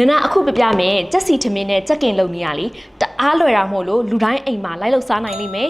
နနာအခုပြပြမယ်ကြက်စီထမင်းနဲ့ကြက်ကင်လုံနေရလေတအားလွယ်တာမို့လို့လူတိုင်းအိမ်မှာလိုက်လို့စားနိုင်လိမ့်မယ်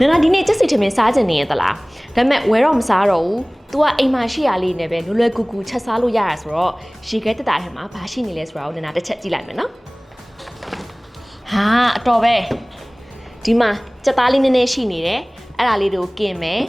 နနာဒီနေ့ကြက်စီထမင်းစားကြနေရသလားဒါပေမဲ့ဝဲတော့မစားတော့ဘူး तू ကအိမ်မှာရှိရလေးနဲ့ပဲလွယ်လွယ်ကူကူချက်စားလို့ရတာဆိုတော့ရေခဲတက်တာထဲမှာဘာရှိနေလဲဆိုတာကိုနနာတစ်ချက်ကြည့်လိုက်မယ်နော်ဟာအတော်ပဲဒီမှာကြက်သားလေးနည်းနည်းရှိနေတယ် အဲ့ဒါလေးတွေကိုกินမယ်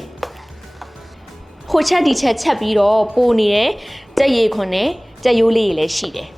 ဟိုချက်ဒီချက်ချက်ပြီးတော့ပိုနေတယ်ကြက်ရည်ခွန်နဲ့ကြက်ရိုးလေးတွေလည်းရှိတယ်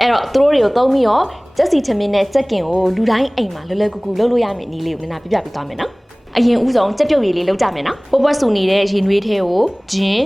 အဲ့တော့သူတို့တွေကိုသုံးပြီးတော့ကြက်စီချမင်းနဲ့ကြက်ကင်ကိုလူတိုင်းအိမ်မှာလွယ်လွယ်ကူကူလုပ်လို့ရမယ့်နည်းလေးကိုနင်နာပြပြပေးသွားမယ်နော်အရင်ဦးဆုံးကြက်ပြုတ်ရည်လေးလုပ်ကြမယ်နော်ပွက်ပွက်ဆူနေတဲ့ရင်နွေးထဲကိုဂျင်း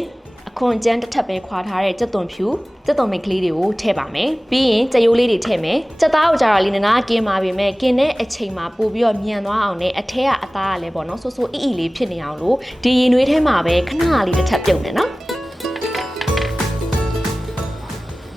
အခွန်ကျန်းတစ်ထပ်ပဲခွာထားတဲ့ကြက်သွန်ဖြူ ကြက်သွန်မိတ်ကလေးတွေကိုထည့်ပါမယ်ပြီးရင်ကြက်ရိုးလေးတွေထည့်မယ်ကြက်သားကိုကြတော့လေးနနာကင်းပါပြီမဲ့ကင်းတဲ့အချိန်မှာပို့ပြီးတော့မြန်သွားအောင်နဲ့အထက်ကအသားကလည်းပေါ့နော်ဆိုးဆိုးအီအီလေးဖြစ်နေအောင်လို့ဒီရင်နွေးထဲမှာပဲခဏလေးတစ်ထပ်ပြုတ်နေနော်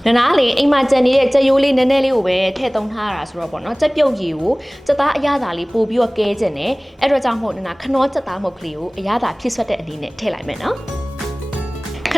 နနာလေအိမ်မှာကြံနေတဲ့ကြက်ရိုးလေးနည်းနည်းလေးကိုပဲထည့်သုံးထားရတာဆိုတော့ပေါ့နော်ကြက်ပြုတ်ရည်ကိုကြက်သားအရသာလေးပို့ပြီးတော့ကဲကျင်တယ်အဲ့တော့ကြောင့်မို့နနာခနောကြက်သားမုတ်ကလေးကိုအရသာဖြစ်ဆွတ်တဲ့အနေနဲ့ထည့်လိုက်မယ်နော်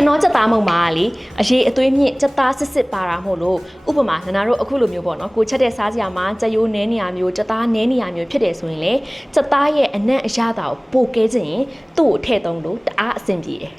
ခနောကြက်သားမုတ်မှာလေအရေးအသွေးမြင့်ကြက်သားစစ်စစ်ပါတာမို့လို့ဥပမာနနာတို့အခုလိုမျိုးပေါ့နော်ကိုချက်တဲ့စားစရာမှာကြက်ရိုးနဲနေရမျိုးကြက်သားနဲနေရမျိုးဖြစ်တယ်ဆိုရင်လေကြက်သားရဲ့အနက်အရသာကိုပို့ကဲကျင်ရင်သူ့ကိုထည့်သုံးလို့တအားအဆင်ပြေတယ်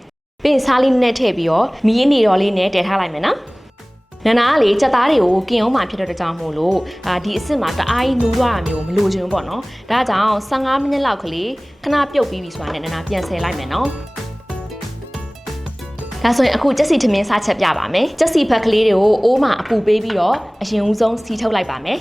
ပြီးရင်စားလေးနဲ့ထည့်ပြီးတော့မီးနေတော်လေးနဲ့တည်ထားလိုက်မယ်နော်နနာကလေစက်သားတွေကိုกินအောင်မှဖြစ်တဲ့ကြောင့်မို့လို့အာဒီအစ်စ်မှာတအားကြီးနူးသွားတာမျိုးမလိုချင်ဘူးပေါ့နော်ဒါကြောင့်15မိနစ်လောက်ကလေးခဏပြုတ်ပြီးပြီဆိုတာနဲ့နနာပြန်ဆယ်လိုက်မယ်နော် ဒါဆိုရင်အခုကြက်စီထမင်းစားချက်ပြပါမယ်ကြက်စီဖက်ကလေးတွေကိုအိုးမှာအပူပေးပြီးတော့အရင်ဦးဆုံးစီထုတ်လိုက်ပါမယ်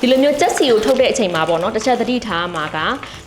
ဒီလိုမျိုးကြက်စီကိုထုတ်တဲ့အချိန်မှာပေါ့နော်တစ်ချက်သတိထားမှာက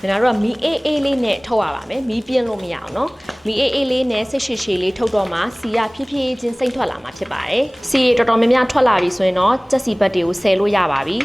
နင်တို့ကမီအေးအေးလေးနဲ့ထုတ်ရပါမယ်မီးပြင်းလို့မရအောင်နော်မီးအေးအေးလေးနဲ့စိတ်ရှိရှိလေးထုတ်တော့မှစီရဖြည်းဖြည်းချင်းစိမ့်ထွက်လာမှာဖြစ်ပါတယ်စီရတော်တော်များများထွက်လာပြီဆိုရင်တော့ကြက်စီဘက်တွေကိုဆယ်လို့ရပါပြီ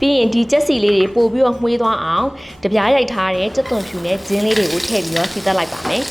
ပြီးရင်ဒီကြက်စီလေးတွေပို့ပြီးတော့မှွေးသွားအောင်တပြားရိုက်ထားတဲ့ကြက်သွန်ဖြူနဲ့ဂျင်းလေးတွေကိုထည့်ပြီးတော့စီသက်လိုက်ပါမယ်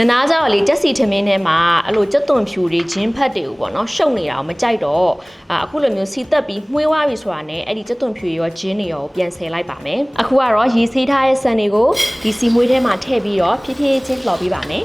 နနာကြတော့လေကြက်စီထမင်းထဲမှာအဲ့လိုကြက်သွန်ဖြူတွေဂျင်းဖတ်တွေကိုပေါ့နော်ရှုပ်နေတာကိုမကြိုက်တော့အာအခုလိုမျိုးစီတက်ပြီးမှွေးသွားပြီဆိုတာနဲ့အဲ့ဒီကြက်သွန်ဖြူရောဂျင်းတွေရောပြန်ဆယ်လိုက်ပါမယ်အခုကတော့ရေဆေးထားတဲ့ဆန်တွေကိုဒီစီမွေးထဲမှာထည့်ပြီးတော့ဖြည်းဖြည်းချင်းလှော်ပေးပါမယ်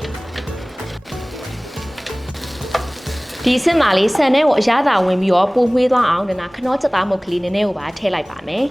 ဒီစင်မာလေးဆန်ထဲကိုအရသာဝင်ပြီးတော့ပိုမှွေးသွားအောင်နနာခနောချက်သားမုတ်ကလေးနည်းနည်းကိုပါထည့်လိုက်ပါမယ်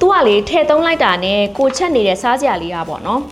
သူကလေထည့်သုံးလိုက်တာနဲ့ကိုချက်နေတဲ့စားစရာလေးอ่ะပေါ့နော်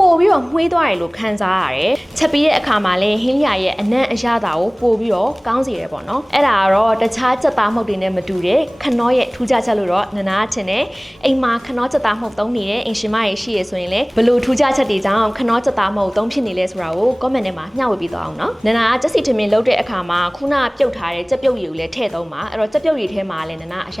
ပို့ပြီးတော့မှွေးသွားတယ်လို့ခံစားရတယ်။ချက်ပြီးတဲ့အခါမှာလည်းဟင်းလျာရဲ့အနံ့အရသာကိုပို့ပြီးတော့ကောင်းစေတယ်ပေါ့နော်။အဲ့ဒါကတော့တခြားချက်သားမှုတ်တွေနဲ့မတူတဲ့ခနောရဲ့ထူးခြားချက်လို့တော့နနာချင်တယ်။အိမ်မှာခနောချက်သားမှုတ်သုံးနေတဲ့အင်ရှင်မရေရှိရဆိုရင်လည်းဘလို့ထူးခြားချက်တွေကြောင့်ခနောချက်သားမှုတ်သုံးဖြစ်နေလဲဆိုတာကို comment ထဲမှာမျှဝေပေးသွားအောင်နော်။နနာကချက်စီထမင်းလုပ်တဲ့အခါမှာခုနပြုတ်ထားတဲ့ချက်ပြုတ်ရည်ကိုလည်းထည့်သုံးပါ။အဲ့တော့ချက်ပြုတ်ရည်ထဲမှာလည်းနနာအရ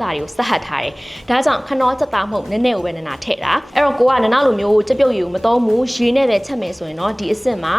သာတွေကိုစက်ဟတ်ထားတယ်။ဒါကြောင့်ခနောချက်သားမှုတ်နည်းနည်းကိုပဲနနာထည့်တာ။အဲ့တော့ကိုကနနာလိုမျိုးချက်ပြုတ်ရည်ကိုမသုံးဘူရေနဲ့ပဲချက်မယ်ဆိုရင်တော့ဒီအစ်စ်မှာ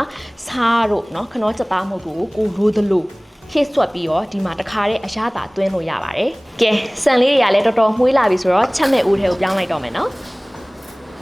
စားတို့เนาะခနောချက်သားမှုတ်ကိုကိုလိုသလိုခစ်ဆွတ်ပြီးတော့ဒီမှာတခါတည်းအရသာသွင်းလို့ရပါတယ်။ကဲဆန်လေးတွေကလည်းတော်တော်မှွေးလာပြီဆိုတော့ချက်မဲ့အိုးထဲကိုပြောင်းလိုက်တော့မယ်နော်။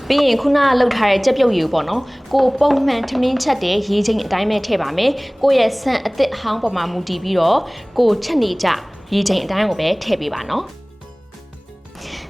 ပြီးရင်ခုနကလှုပ်ထားတဲ့ကြက်ပြုတ်ရည်ပေါ့နော်ကိုပုံမှန်ထမင်းချက်တဲ့ရေးချင်းအတိုင်းပဲထည့်ပါမယ်ကိုရဲ့ဆန်အစ်စ်အဟောင်းပေါ်မှာမူတည်ပြီးတော့ကိုချက်နေကြရေးချင်းအတိုင်းကိုပဲထည့်ပေးပါနော်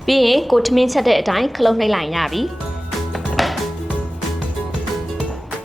ပြီးရင်ကိုထမင်းချက်တဲ့အတိုင်းခလုံးနှိပ်လိုက်ရပြီ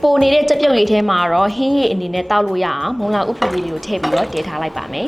ပိုနေတဲ့ကြက်ပြုတ်ရည်ထဲမှာတော့ဟင်းရည်အနေနဲ့တောက်လို့ရအောင်မုံလာဥဖူလေးတွေကိုထည့်ပြီးတော့တည်ထားလိုက်ပါမယ်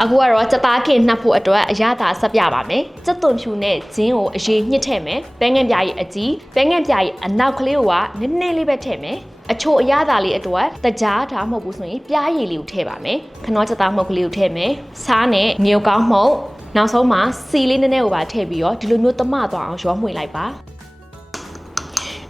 အခုကတော့စက်သားခင်နှပ်ဖို့အတွက်အရသာဆက်ပြပါမယ်။စက်သွန်ဖြူနဲ့ဂျင်းကိုအရေးညှစ်ထည့်မယ်။ပဲငန့်ပြားကြီးအကြီးပဲငန့်ပြားကြီးအနောက်ကလေးကိုကနည်းနည်းလေးပဲထည့်မယ်။အချိုအရသာလေးအတွက်တကြားဒါမှမဟုတ်ဘူးဆိုရင်ပြားရည်လေးကိုထည့်ပါမယ်။ခနောစက်သားမှုတ်ကလေးကိုထည့်မယ်။စားနဲ့မြေကောင်းမှုတ်နောက်ဆုံးမှာစီလေးနည်းနည်းကိုပါထည့်ပြီးတော့ဒီလိုမျိုးတမသွားအောင်ရောမှွေလိုက်ပါ။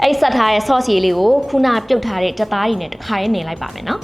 အဲ့ဆက်ထားတဲ့ sauce ရည်လေးကိုခုနပြုတ်ထားတဲ့ကြက်သားရည်နဲ့တစ်ခါရဲနေလိုက်ပါမယ်နော်။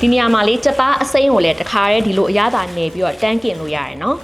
ဒီနေရာမှာလေးကြက်သားအစိမ်းကိုလည်းတစ်ခါရဲဒီလိုအရသာနေပြီးတော့တန်းကင်လို့ရတယ်နော်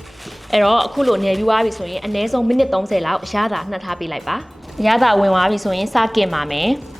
။အဲ့တော့အခုလိုနေပြီးသွားပြီဆိုရင်အနည်းဆုံးမိနစ်30လောက်အရသာနှက်ထားပေးလိုက်ပါ။အရသာဝင်သွားပြီဆိုရင်စကင်ပါမယ်။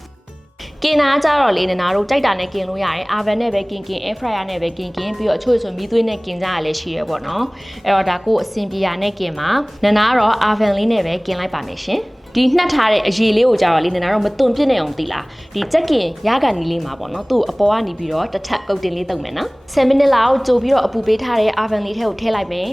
ကင်နာကြတော့လေနနာတို့ကြိုက်တာနဲ့ကင်လို့ရတယ်အာဗန်နဲ့ပဲကင်ကင် air fryer နဲ့ပဲကင်ကင်ပြီးတော့အချို့ဆိုမီးသွေးနဲ့ကင်ကြရလဲရှိရပေါ့နော်အဲ့တော့ဒါကိုအစင်ပြာနဲ့ကင်ပါနနာကတော့အာဗန်လေးနဲ့ပဲကင်လိုက်ပါမယ်ရှင်ဒီနှက်ထားတဲ့အရေလေးကိုကြတော့လေနနာတော့မသွန်ပြစ်နေအောင်တီးလားဒီကြက်ကင်ရကနီလေးမှာပေါ့နော်သူ့အပေါ်ကနေပြီးတော့တစ်ထပ်ကုတ်တင်လေးတုံမယ်နော်10မိနစ်လောက်ကြိုပြီးတော့အပူပေးထားတဲ့အာဗန်လေးထဲကိုထည့်လိုက်မယ်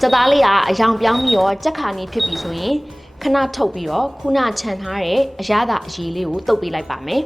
စက်သားလေးကအယောင်ပြောင်းပြီးတော့ကြက်ခါနေဖြစ်ပြီဆိုရင် ခဏထုတ်ပြီးတော့ခုနခြံထားတဲ့အရသာအရည်လေးကိုတုပ်ပေးလိုက်ပါမယ်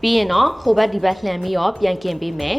ပြီးရင်တော့ဟိုဘက်ဒီဘက်လှန်ပြီးတော့ပြန်กินပေးမယ်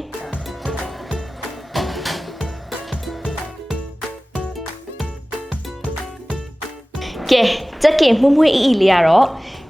ကဲကြက်ကင်မှုမွှေးအီအီလေးကတော့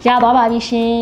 ရသွားပါပြီရှင်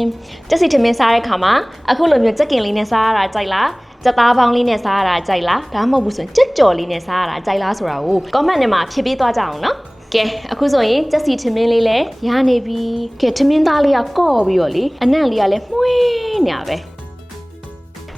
ကြက်စီထမင်းစားတဲ့ခါမှာအခုလိုမျိုးကြက်ကင်လေးနဲ့စားရတာကြိုက်လားကြက်သားပေါင်းလေးနဲ့စားရတာကြိုက်လားဒါမှမဟုတ်ဘူးဆိုရင်ကြက်ကြော်လေးနဲ့စားရတာကြိုက်လားဆိုတာကို comment ထဲမှာဖြည့်ပေးသွားကြအောင်နော် ကဲအခုဆိုရင်ကြက်စီထမင်းလေးလည်းရနေပြီကဲထမင်းသားလေးကကော့ပြီးတော့လေအနံ့လေးကလည်းမှုေးနေရပဲ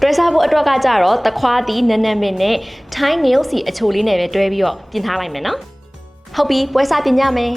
တွဲစားဖို့အတွက်ကကြတော့တခွားတီနန်းနန်းပင်နဲ့ထိုင်းငရုတ်စီအချိုလေးနဲ့ပဲတွဲပြီးတော့ပြင်ထားလိုက်မယ်နော်ဟုတ်ပြီပွဲစားပြင်ကြမယ်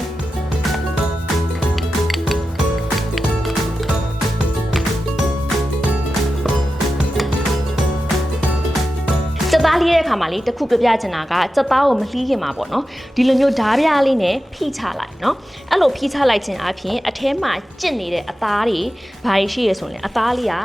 စက်သားလေးတဲ့ခါမှာလေတစ်ခုပြပြချင်တာကစက်သားကိုမလှီးခင်မှာပေါ့နော်ဒီလိုမျိုးဓားပြားလေးနဲ့ဖိချလိုက်နော်အဲ့လိုဖိချလိုက်ခြင်းအပြင်အထဲမှာကျစ်နေတဲ့အသားတွေဘာတွေရှိရဆိုရင်အသားလေးက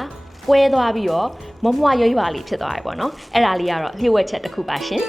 ကွဲသွားပြီးတော့မမွားရွရွာလေးဖြစ်သွားပြီပေါ့နော်အဲ့ဒါလေးကတော့လျှို့ဝှက်ချက်တစ်ခုပါရှင်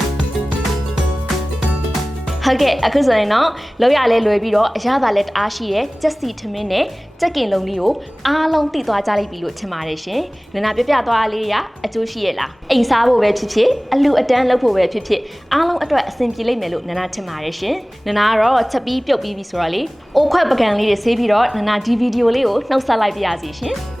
ဟုတ်ကဲ့အခုဆိုရင်တော့လောက်ရလဲလွယ်ပြီးတော့အရသာလဲတအားရှိတဲ့ကြက်စီထမင်းနဲ့ကြက်ကင်လုံးလေးကိုအားလုံးတည်သွားကြလိမ့်ပြီလို့ထင်ပါတယ်ရှင်။နနာပြပြသွားလေးရအကျိုးရှိရဲ့လား။အိမ်စားဖို့ပဲဖြစ်ဖြစ်အလူအတန်းလုပ်ဖို့ပဲဖြစ်ဖြစ်အားလုံးအတွက်အဆင်ပြေလိမ့်မယ်လို့နနာထင်ပါတယ်ရှင်။နနာကတော့ချက်ပြီးပြုတ်ပြီးပြီဆိုတော့လေအိုးခွက်ပကံလေးတွေဆေးပြီးတော့နနာဒီဗီဒီယိုလေးကိုနှုတ်ဆက်လိုက်ပါရစီရှင်။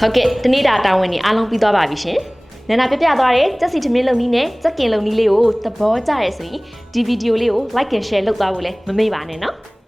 ဟုတ်ကဲ့တနေ့တာတာဝန်နေအားလုံးပြီးသွားပါပြီရှင်။နန္နာပြပြသွားတဲ့စက်စီထမင်းလုံနီးနဲ့စက်ကင်လုံနီးလေးကိုသဘောကျရဲဆိုရင်ဒီဗီဒီယိုလေးကို like and share လုပ်သွားဖို့လည်းမမေ့ပါနဲ့နော်။